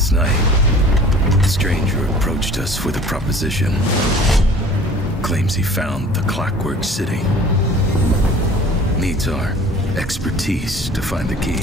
Last night, a stranger approached us with a proposition. Claims he found the Clockwork City. Needs our expertise to find the key.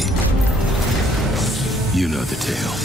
You know the tale.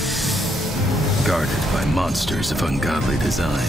Guarded by monsters of ungodly design.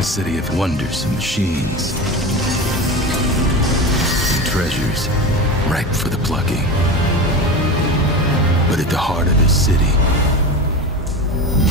A city of wonders and machines. And treasures ripe for the plucking. But at the heart of this city,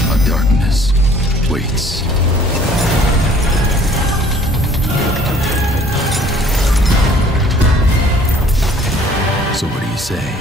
a darkness waits. So what do you say?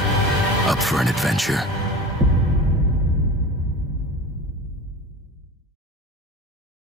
Up for an adventure?